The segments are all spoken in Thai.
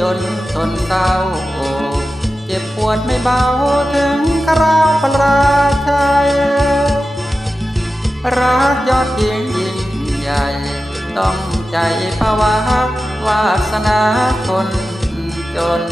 จนทนเศร้าเจ็บปวดไม่เบาถึงคราวปราชัยรักยอดยิ่งยิ่งใหญ่ ต้องใจภาวะวาสนาคนจน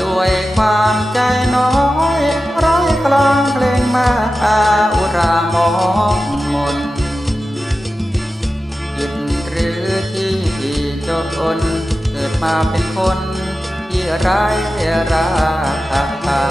ด้วยความใจน้อยร้อยกลองเพลงมาอาอุราม มาเป็นคนที่ไร้ราคา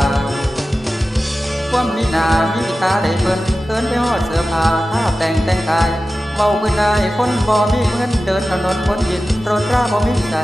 ความมีหนามีตาได้เพิ่นเกินไปหอดเสื้อผ้าถ้าแต่งแต่งกายเมาพื้นได้คนบ่มีเงินเดินถนนบนดินรถราบ่มีใจ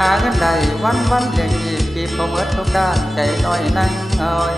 หาเงินได้วันวันเลี้ยงชีพกีบบ่เบิดทุกด้านใจน้อยนั่งอ้อย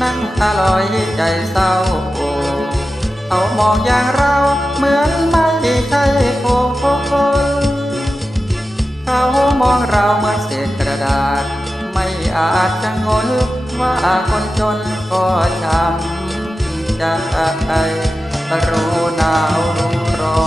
นั่งตาลอยใจเศร้าเขามองอย่างเราเหมือนไม่ใช่คน จจะงนว่าคนจนก็จำใจรู้หนาวรู้ร้อ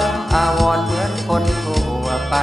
นอาวรณ์เหมือนคนทั่วไป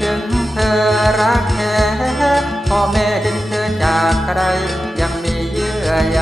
ถึงเธอรักแท้พ่อแม่ดึงเธอจากใครยังมีเยื่อใย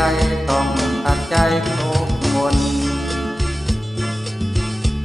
ต้องตัดใจทุกคน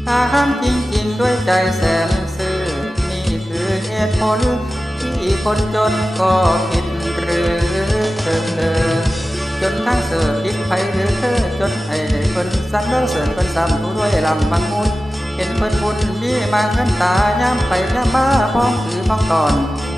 ถามจริงๆด้วยใจแสนซื่อนี่คือเหตุผล คนจนก็ผิดหรือเธอจนทั้งเสือดิกไผหรือเธอจนได้เพิ่นสันเลิเสริญเพิ่นซ้ำผู้ด้วยลำบางมุนเห็นเพิ่นบุญมีมาเงินตาย้ำไปย้ำมาพ้องถือพ้องตอน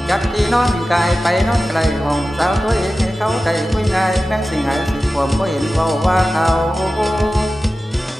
จัดที่นอนกายไปนอนไกลห้องสาวตัวเองให้เขาได้คุยง่ายแม่งสิ่งหายสิความก็เห็นเบาว่าเขา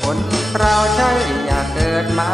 คนเราใช่อยากเกิดมา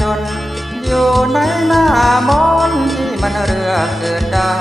จน อยู่ในหน้ามอนที่มันเรือเกิดได้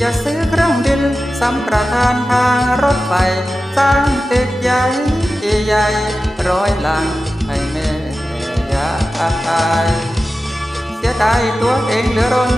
จะซื้อเครื่องบินสำประทานทางรถไฟสร้างตึกใหญ่ใหญ่ร้อยหลังให้แม่ยายเสียดายตัวเองเหลือร้น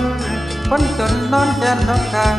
คนจนนอนแจนนอนทาง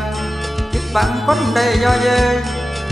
ผิดหวังคนได้ย่อเย้ย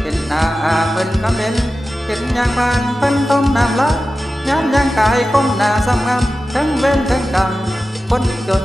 เห็นหน้าเพิ่นคำเห็นเห็นอย่างบานเพิ่นต้มน้ำละ ย้ำยังกายก้มหน้าสำงามทั้งเว้นทั้งดำคนจน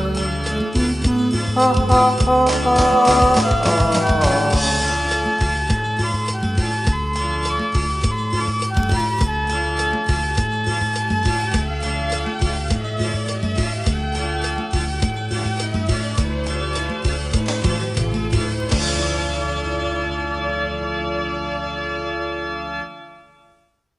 โอ้โอ้โอ้โอ้